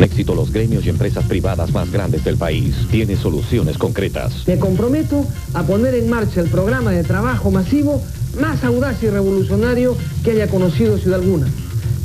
Con éxito los gremios y empresas privadas más grandes del país. Tiene soluciones concretas. Me comprometo a poner en marcha el programa de trabajo masivo más audaz y revolucionario que haya conocido Ciudad Alguna.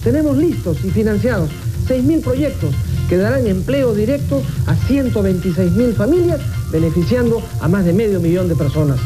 Tenemos listos y financiados 6.000 proyectos que darán empleo directo a 126.000 familias, beneficiando a más de medio millón de personas.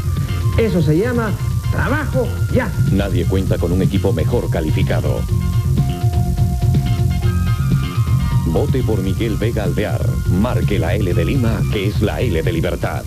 Eso se llama trabajo ya. Nadie cuenta con un equipo mejor calificado. Vote por Miguel Vega Alvear. Marque la L de Lima, que es la L de libertad.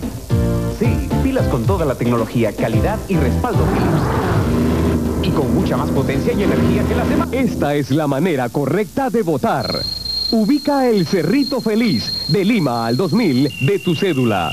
Sí, pilas con toda la tecnología, calidad y respaldo Philips. Y con mucha más potencia y energía que las demás. Esta es la manera correcta de votar. Ubica el Cerrito Feliz de Lima al 2000 de tu cédula.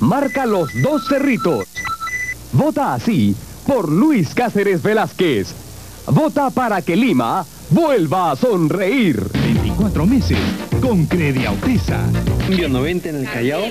Marca los dos cerritos. Vota así por Luis Cáceres Velázquez. Vota para que Lima vuelva a sonreír. 24 meses con Crediautesa. Cambio 90 en el Callao,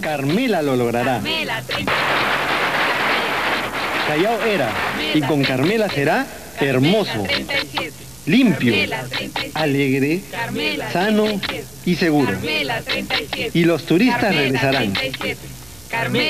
Carmela lo logrará. Callao era y con Carmela será hermoso, limpio, alegre, sano y seguro. Y los turistas regresarán.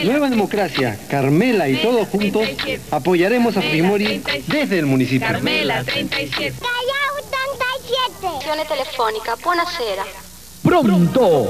Nueva Democracia, Carmela y todos juntos apoyaremos a Fujimori desde el municipio. Carmela 37. Callao 37. telefónica, buonasera. Pronto,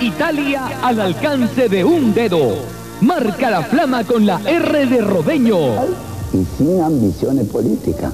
Italia al alcance de un dedo. Marca la flama con la R de Rodeño. Y sin ambiciones políticas.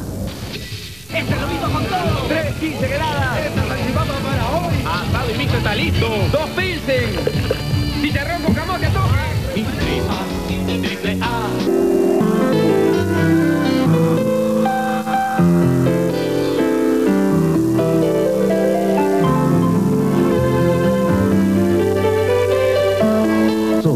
Este lo mismo con todo. 3.15 gradas. Esta participando para hoy. Asado y mixto está listo. Dos pilsen.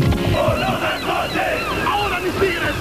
Sonríe. ¡Ahora mis tigres!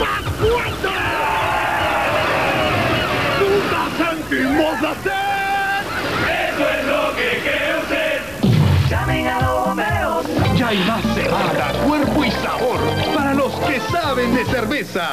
¡Más fuerte! ¡Eso es lo que quiere usted! ¡Llamen a los bomberos! Ya hay más cebada, cuerpo y sabor para los que saben de cerveza.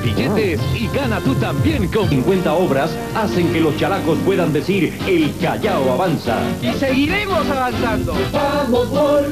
Billetes y gana tú también con 50 obras hacen que los characos puedan decir el Callao avanza. ¡Y seguiremos avanzando! Vamos por,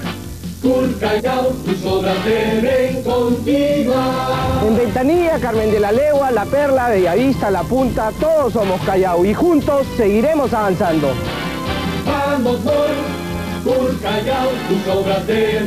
por Callao, tus obras deben continuar. En Ventanilla, Carmen de la Legua, La Perla, Bellavista, La Punta, todos somos Callao y juntos seguiremos avanzando. Vamos por, por Callao, tus obras deben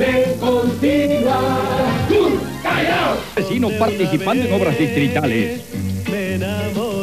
Vecinos participando en obras distritales.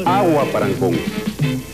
Agua para Ancón,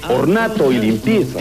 ornato y limpieza.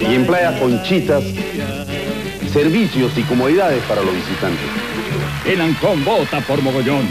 Y en Playa Conchitas, servicios y comodidades para los visitantes. El Ancón vota por Mogollón.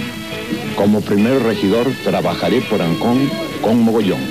Como primer regidor trabajaré por Ancón con Mogollón.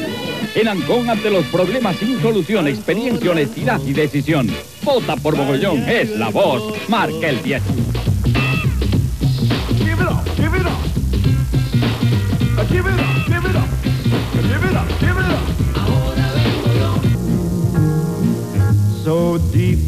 En Ancón ante los problemas sin solución, experiencia, honestidad y decisión. Vota por Mogollón, es la voz. Marca el 10.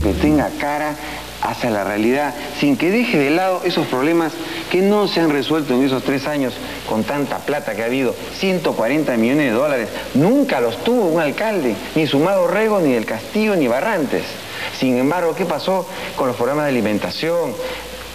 Que tenga cara hacia la realidad, sin que deje de lado esos problemas que no se han resuelto en esos tres años con tanta plata que ha habido, 140 millones de dólares. Nunca los tuvo un alcalde, ni Sumado Rego, ni del Castillo, ni Barrantes. Sin embargo, ¿qué pasó con los programas de alimentación?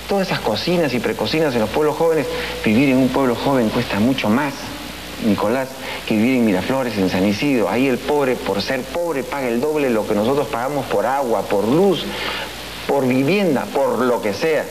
Todas esas cocinas y precocinas en los pueblos jóvenes, vivir en un pueblo joven cuesta mucho más, Nicolás, que vivir en Miraflores, en San Isidro. Ahí el pobre, por ser pobre, paga el doble de lo que nosotros pagamos por agua, por luz, por vivienda, por lo que sea.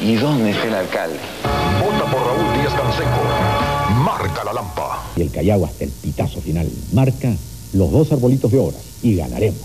¿Y dónde está el alcalde? Vota por Raúl Díaz Canseco. Marca la lampa. Y el Callao hasta el pitazo final. Marca los dos arbolitos de horas y ganaremos.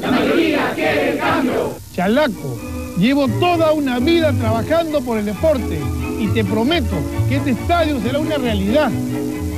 La mayoría quiere el cambio. Chalaco, llevo toda una vida trabajando por el deporte y te prometo que este estadio será una realidad.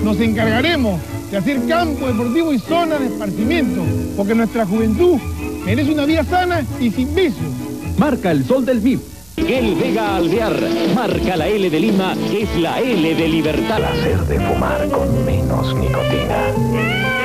Nos encargaremos de hacer campo deportivo y zona de esparcimiento, porque nuestra juventud merece una vida sana y sin vicios. Marca el sol del VIP. El Vega Alvear. Marca la L de Lima, que es la L de libertad. Placer de fumar con menos nicotina.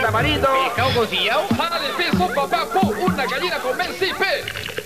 Tamarindo. Pescado con sillao. Para de peso, papá, po. Una gallina con mencipe.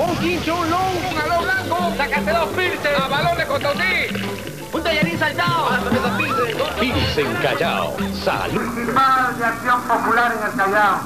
Un quincho, un long, un aló blanco. Sácate dos pilsen. A balones con toní. Un tallarín saltado. Pilsen Callao. Salud. Principal de acción popular en el Callao.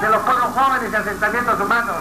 De los pueblos jóvenes y asentamientos humanos.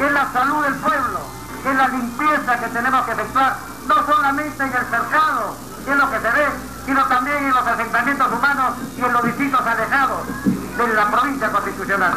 Es la salud del pueblo. Es la limpieza que tenemos que efectuar. No solamente en el cercado, que es lo que se ve, sino también en los asentamientos humanos y en los distritos alejados de la provincia constitucional.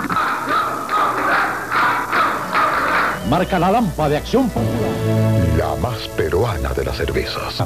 Marca la lámpara de acción La más peruana de las cervezas.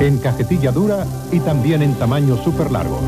En cajetilla dura y también en tamaños super largos.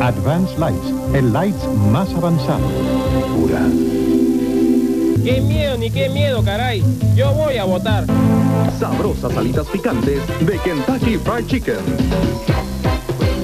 Advanced Lights, el lights más avanzado. Pura. Qué miedo ni qué miedo, caray. Yo voy a votar. Sabrosas alitas picantes de Kentucky Fried Chicken.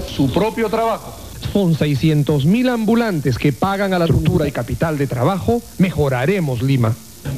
Su propio trabajo. Con 600 mil ambulantes que pagan a la estructura y capital de trabajo, mejoraremos Lima.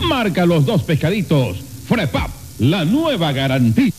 Marca los dos pescaditos. Frepap, la nueva garantía.